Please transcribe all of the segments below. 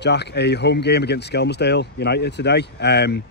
Jack, a home game against Skelmersdale United today. Um,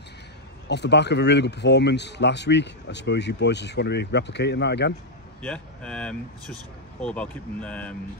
off the back of a really good performance last week, I suppose you boys just want to be replicating that again. Yeah, um, it's just all about keeping um,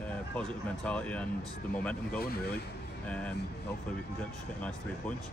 uh, positive mentality and the momentum going, really. Um, hopefully, we can get, just get a nice three points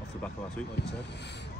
off the back of last week, like you said.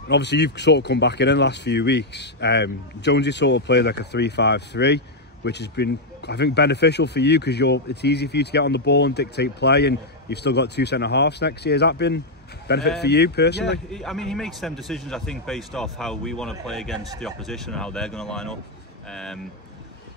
And obviously, you've sort of come back in in the last few weeks. Um, Jonesy sort of played like a 3 5 3, which has been, I think, beneficial for you because you're it's easy for you to get on the ball and dictate play, and you've still got two centre halves next year. Has that been benefit for Um, you personally? Yeah, I mean, he makes them decisions, I think, based off how we want to play against the opposition and how they're going to line up. Um,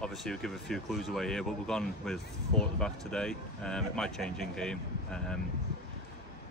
obviously, we'll give a few clues away here, but we've gone with four at the back today. Um, it might change in game. Um,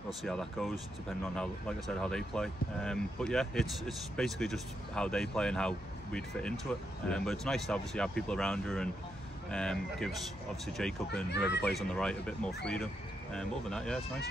we'll see how that goes, depending on how, like I said, how they play. Um, but yeah, it's it's basically just how they play and how we'd fit into it. Um, But it's nice to obviously have people around her and um, gives obviously Jacob and whoever plays on the right a bit more freedom. Um, other than that, yeah, it's nice.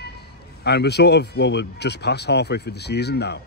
And we're sort of, well, we're just past halfway through the season now.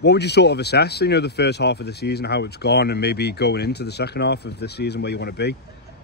What would you sort of assess, you know, the first half of the season, how it's gone, and maybe going into the second half of the season where you want to be?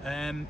Um,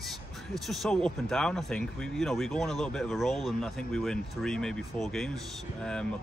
it's, it's just so up and down. I think we, you know, we go on a little bit of a roll, and I think we win three, maybe four games, um,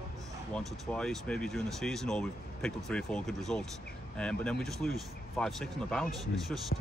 once or twice, maybe during the season, or we've picked up three or four good results. Um, but then we just lose five, six on the bounce. It's just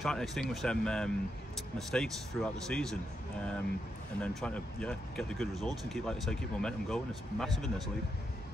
trying to extinguish them um, mistakes throughout the season, um, and then trying to yeah get the good results and keep, like I say, keep momentum going. It's massive in this league.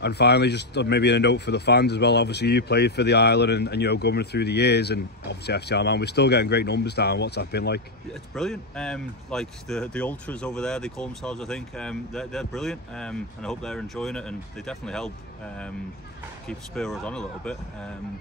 And finally, just maybe a note for the fans as well. Obviously, you played for the island and, and you know, going through the years, and obviously FC Isle of Man, we're still getting great numbers down. What's that been like? It's brilliant. Um, like the the ultras over there, they call themselves. I think um, they're, they're brilliant, um, and I hope they're enjoying it. And they definitely help um, keep Spurs on a little bit. Um,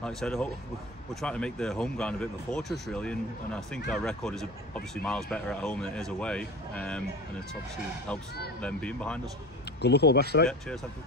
like I said, we're trying to make the home ground a bit of a fortress really, and, and I think our record is obviously miles better at home than it is away, um, and it obviously helps them being behind us. Good luck all the best today. Yeah, cheers, thank you.